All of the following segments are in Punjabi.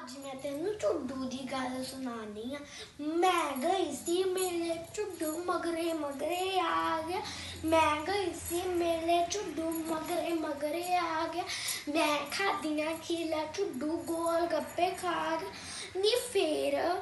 ਅੱਜ ਮੈਂ ਤੈਨੂੰ ਝੁੱਡੂ ਦੀ ਗੱਲ ਸੁਣਾਣੀ ਆ। ਮੈਂ ਗਈ ਸੀ ਮੇਲੇ ਝੁੱਡੂ ਮਗਰੇ ਮਗਰੇ ਆ ਗਿਆ। ਮੈਂ ਗਈ ਸੀ ਮੇਲੇ ਝੁੱਡੂ ਮਗਰੇ ਮਗਰੇ ਆ ਗਿਆ। ਮੈਂ ਖਾਦੀਆਂ ਖੀਲਾ ਝੁੱਡੂ ਗੋਲ ਗੱਪੇ ਖਾ ਗਿਆ ਨੀ ਫੇਰ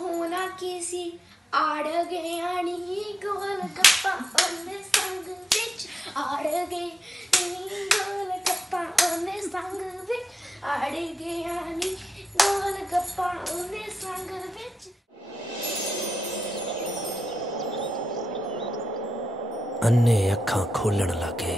ਹੋਣਾ ਕੀ ਸੀ? ਆੜ ਗਿਆ ਨੀ ਗੋਲ ਗੱਪਾ ਉਹਨੇ ਸੰਗ ਵਿੱਚ। ਆੜ ਗਏ ਨੀ ਗੋਲ ਗੱਪਾ ਉਹਨੇ ਸੰਗ ਵਿੱਚ। ਆੜ ਗਿਆ ਅੰਨੇ ਅੱਖਾਂ ਖੋਲਣ ਲੱਗੇ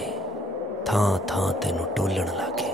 ਥਾਂ ਥਾਂ ਤੈਨੂੰ ਟੋਲਣ ਲੱਗੇ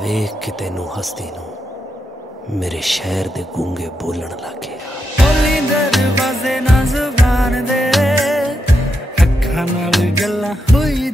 ਵੇਖ ਕੇ ਤੈਨੂੰ ਹਸਤੀ ਨੂੰ ਮੇਰੇ ਸ਼ਹਿਰ ਦੇ ਗੂੰਗੇ ਬੋਲਣ ਲੱਗੇ ਹੋਲੀ ਦਰਵਾਜ਼ੇ ਨਾ ਜ਼ੁਬਾਨ ਦੇ ਅੱਖਾਂ ਨਾਲ ਗੱਲਾਂ ਹੋਈ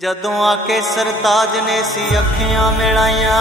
ਜਦੋਂ ਆ ਕੇ ਸਰਤਾਜ ਨੇ ਸੀ ਅੱਖੀਆਂ ਮਿਲਾਈਆਂ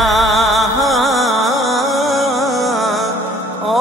ਓ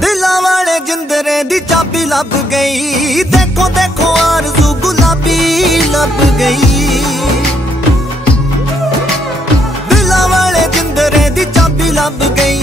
ਦਿਲਾਂ ਵਾਲੇ ਜਿੰਦਰੇ ਦੀ ਚਾਬੀ ਲੱਭ ਗਈ। ਦੇਖੋ ਦੇਖੋ, ਆਰਜ਼ੂ ਗੁਲਾਬੀ ਲੱਭ ਗਈ। ਦਿਲਾਂ ਵਾਲੇ ਜਿੰਦਰੇ ਦੀ ਚਾਬੀ ਲੱਭ ਗਈ।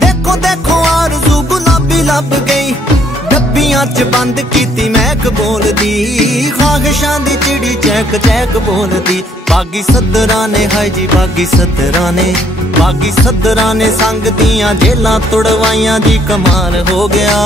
ਦੇਖੋ ਦੇਖੋ, ਆਰਜ਼ੂ ਗੁਲਾਬੀ ਲੱਭ ਗਈ। ਡੱਬੀਆਂ 'ਚ ਬੰਦ ਕੀਤੀ ਮਹਿਕ ਬੋਲਦੀ। ਖਾਗਸ਼ਾਂ ਦੀ ਚਿੜੀ ਚੈਕ ਚੈਕ ਬੋਲਦੀ। ਬਾਗੀ ਸੱਦਰਾਂ ਨੇ, ਹਾਏ ਜੀ ਬਾਗੀ ਸੱਦਰਾਂ ਨੇ। ਬਾਗੀ ਸੱਦਰਾਂ ਨੇ ਸੰਗ ਦੀਆਂ ਜੇਲਾਂ ਤੁੜਵਾਈਆਂ ਜੀ ਕਮਾਲ ਹੋ ਗਿਆ।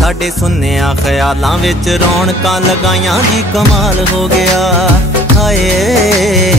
ਸਾਡੇ ਸੁੰਨਿਆ ਖਿਆਲਾਂ ਵਿੱਚ ਰੌਣਕਾਂ ਲਗਾਈਆਂ ਦੀ ਕਮਾਲ ਹੋ ਗਿਆ। ਹਾਏ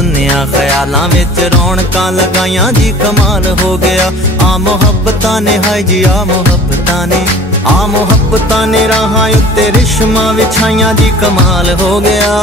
ਸੁੰਨਿਆ ਖਿਆਲਾਂ ਵਿੱਚ ਰੌਣਕਾਂ ਲਗਾਈਆਂ ਜੀ, ਕਮਾਲ ਹੋ ਗਿਆ। ਆ ਮੁਹੱਬਤਾਂ ਨੇ, ਹਾਏ ਜੀ ਆ ਮੁਹੱਬਤਾਂ ਨੇ। ਆ ਮੁਹੱਬਤਾਂ ਨੇ ਰਾਹਾਂ ਉੱਤੇ ਰਿਸ਼ਮਾਂ ਵਿਛਾਈਆਂ ਜੀ, ਕਮਾਲ ਹੋ ਗਿਆ।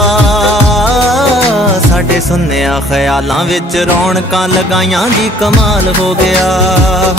ਸਾਡੇ ਸੁੰਨਿਆ ਖਿਆਲਾਂ ਵਿੱਚ ਰੌਣਕਾਂ ਲਗਾਈਆਂ ਜੀ, ਕਮਾਲ ਹੋ ਗਿਆ।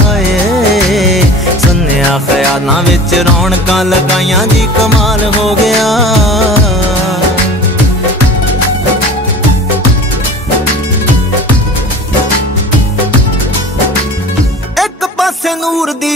ਹਾਏ, ਸੁੰਨਿਆ ਖਿਆਲਾਂ ਵਿੱਚ ਰੌਣਕਾਂ ਲਗਾਈਆਂ ਜੀ, ਕਮਾਲ ਹੋ ਗਿਆ।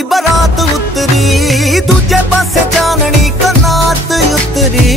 ਦੀ ਬਰਾਤ ਉਤਰੀ, ਦੂਜੇ ਪਾਸੇ ਚਾਨਣੀ ਕਨਾਤ ਉਤਰੀ।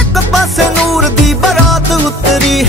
ਇੱਕ ਪਾਸੇ ਨੂਰ ਦੀ ਬਰਾਤ ਉਤਰੀ,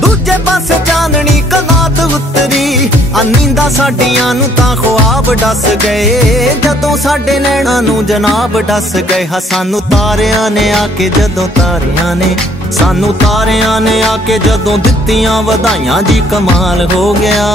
ਦੂਜੇ ਪਾਸੇ ਚਾਨਣੀ ਕਨਾਤ ਉਤਰੀ। ਆ ਸਾਡੀਆਂ ਨੂੰ ਤਾਂ ਖੁਆਬ ਡਸ ਗਏ। ਜਦੋਂ ਸਾਡੇ ਨੈਣਾਂ ਨੂੰ ਜਨਾਬ ਡਸ ਗਏ, ਹਾਂ, ਸਾਨੂੰ ਤਾਰਿਆਂ ਨੇ ਆ ਕੇ ਜਦੋਂ ਤਾਰਿਆਂ ਨੇ, ਸਾਨੂੰ ਤਾਰਿਆਂ ਨੇ ਆ ਕੇ ਜਦੋਂ ਦਿੱਤੀਆਂ ਵਧਾਈਆਂ ਜੀ ਕਮਾਲ ਹੋ ਗਿਆ।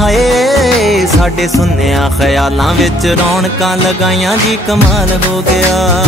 ਹਾਏ, ਸਾਡੇ ਸੁੰਨਿਆ ਖਿਆਲਾਂ ਵਿੱਚ ਰੌਣਕਾਂ ਲਗਾਈਆਂ ਜੀ ਕਮਾਲ ਹੋ ਗਿਆ।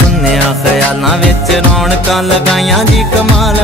ਸੁੰਨਿਆ ਖਿਆਲਾਂ ਵਿੱਚ ਰੌਣਕਾਂ ਲਗਾਈਆਂ ਜੀ ਕਮਾਲ